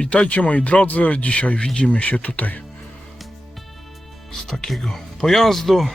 Witajcie moi drodzy. Dzisiaj widzimy się tutaj z takiego pojazdu,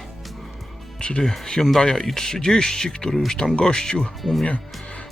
czyli Hyundai i30, który już tam gościł u mnie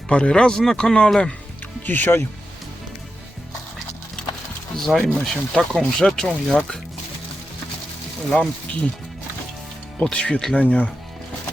parę razy na kanale. Dzisiaj zajmę się taką rzeczą jak lampki podświetlenia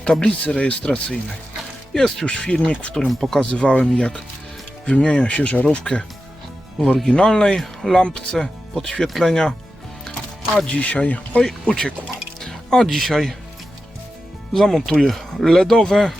tablicy rejestracyjnej. Jest już filmik, w którym pokazywałem jak wymienia się żarówkę w oryginalnej lampce podświetlenia, a dzisiaj, oj, uciekło, a dzisiaj zamontuję LEDowe,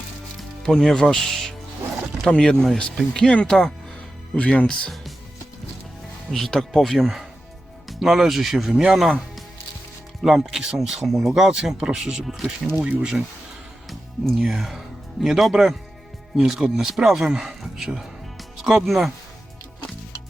ponieważ tam jedna jest pęknięta, więc, że tak powiem, należy się wymiana. Lampki są z homologacją, proszę, żeby ktoś nie mówił, że nie, niedobre, niezgodne z prawem, czy zgodne.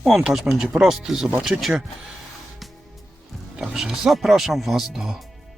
Montaż będzie prosty, zobaczycie. Także zapraszam Was do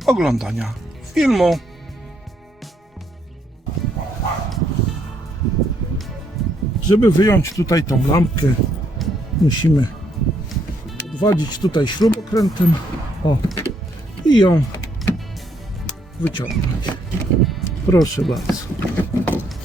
oglądania filmu. Żeby wyjąć tutaj tą lampkę, musimy odwadzić tutaj śrubokrętem o, i ją wyciągnąć. Proszę bardzo.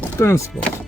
W ten sposób.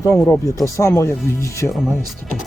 Z tą robię to samo, jak widzicie, ona jest tutaj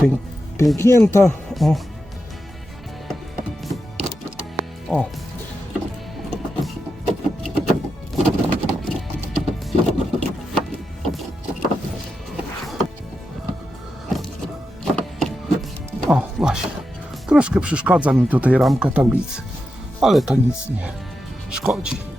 pię- pęknięta. O. O. O, właśnie. Troszkę przeszkadza mi tutaj ramka tablicy, ale to nic nie szkodzi.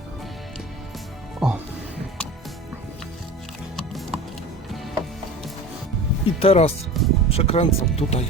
Teraz przekręcam tutaj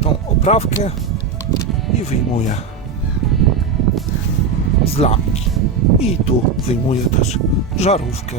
tą oprawkę i wyjmuję z lampki. I tu wyjmuję też żarówkę.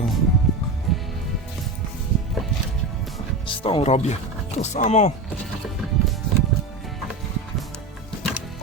Z tą robię to samo.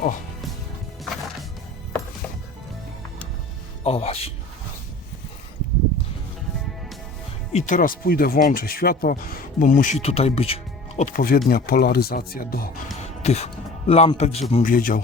O. O właśnie. I teraz pójdę, włączę światło, bo musi tutaj być odpowiednia polaryzacja do tych lampek, żebym wiedział,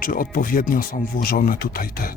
czy odpowiednio są włożone tutaj te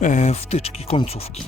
e, wtyczki, końcówki.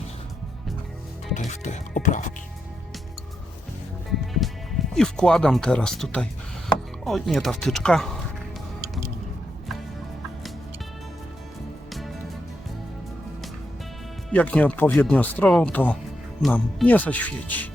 Tutaj w te oprawki. I wkładam teraz tutaj. Oj, nie ta wtyczka. Jak nieodpowiednio stroną, to nam nie zaświeci.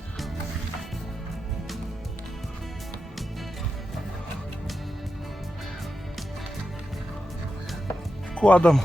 Wkładam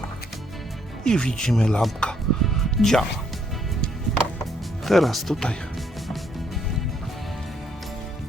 i widzimy lampka działa. Teraz tutaj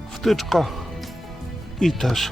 wtyczka i też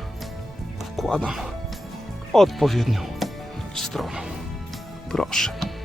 wkładam odpowiednią stroną. Proszę.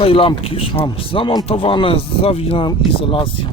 Tutaj lampki już mam zamontowane, zawinam izolacją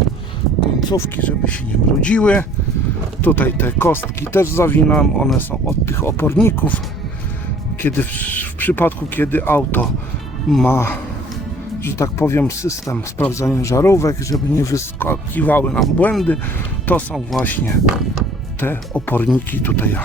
końcówki, żeby się nie brudziły. Tutaj te kostki też zawinam, one są od tych oporników. Kiedy w, w przypadku, kiedy auto ma, że tak powiem, system sprawdzania żarówek, żeby nie wyskakiwały nam błędy, to są właśnie te oporniki tutaj. Ja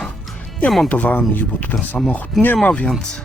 nie montowałem ich, bo ten samochód nie ma, więc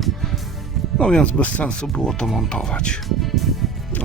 no więc bez sensu było to montować.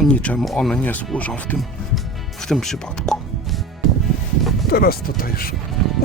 Niczemu one nie służą w tym, w tym przypadku. Teraz tutaj już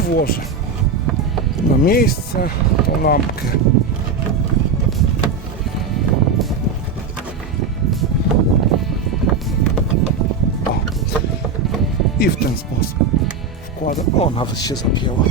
włożę na miejsce tą lampkę. O. I w ten sposób wkładam. O, nawet się zapięła.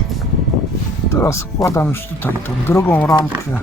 Teraz wkładam już tutaj tą drugą lampkę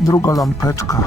druga lampeczka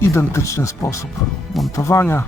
identyczny sposób montowania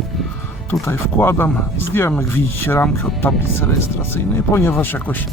tutaj wkładam zdjąłem jak widzicie ramkę od tablicy rejestracyjnej ponieważ jakoś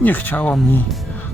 nie chciało mi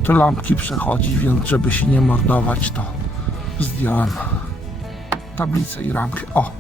te lampki przechodzi, więc żeby się nie mordować, to zdjąłem tablicę i ramkę. O!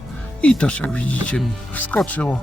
I też jak widzicie mi wskoczyło,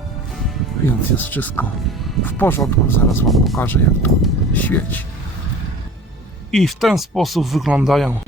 więc jest wszystko w porządku. Zaraz Wam pokażę jak to świeci. I w ten sposób wyglądają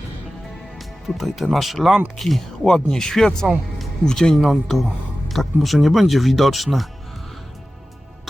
tutaj te nasze lampki. Ładnie świecą. W dzień no to tak może nie będzie widoczne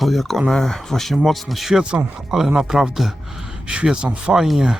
to jak one właśnie mocno świecą, ale naprawdę świecą fajnie.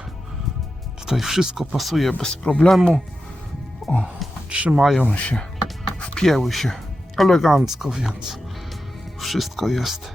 Tutaj wszystko pasuje bez problemu. O, trzymają się, wpięły się elegancko, więc wszystko jest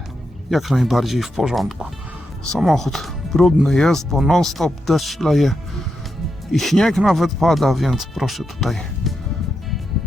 jak najbardziej w porządku. Samochód brudny jest, bo non stop deszcz leje i śnieg nawet pada, więc proszę tutaj,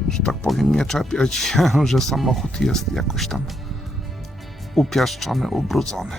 że tak powiem, nie czepiać się, że samochód jest jakoś tam upiaszczony, ubrudzony.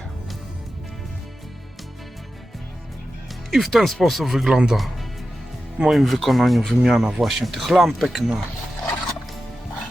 I w ten sposób wygląda w moim wykonaniu wymiana właśnie tych lampek na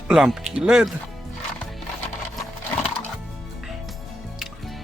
lampki LED.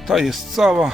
Ta jest cała,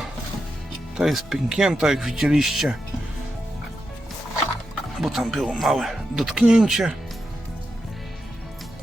ta jest pęknięta, jak widzieliście, bo tam było małe dotknięcie,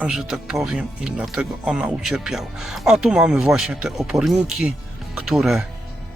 że tak powiem, i dlatego ona ucierpiała. A tu mamy właśnie te oporniki, które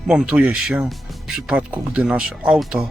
montuje się w przypadku, gdy nasze auto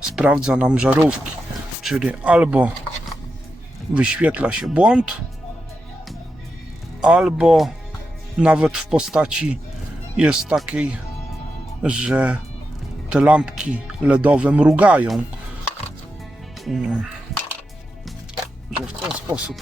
sprawdza nam żarówki, czyli albo wyświetla się błąd, albo nawet w postaci jest takiej, że te lampki LEDowe mrugają. Mm. Że w ten sposób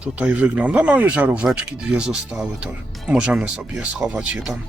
tutaj wygląda. No i żaróweczki dwie zostały, to możemy sobie schować je tam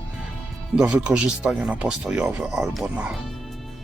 do wykorzystania na postojowe albo na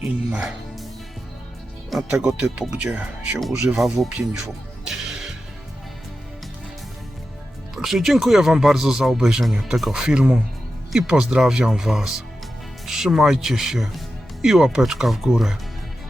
inne na tego typu, gdzie się używa W5W. Także dziękuję Wam bardzo za obejrzenie tego filmu i pozdrawiam Was. Trzymajcie się i łapeczka w górę.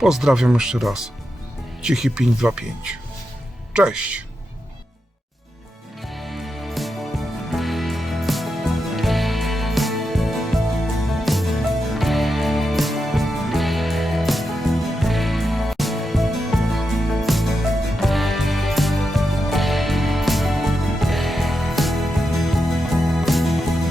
Pozdrawiam jeszcze raz. Cichy 525. Cześć!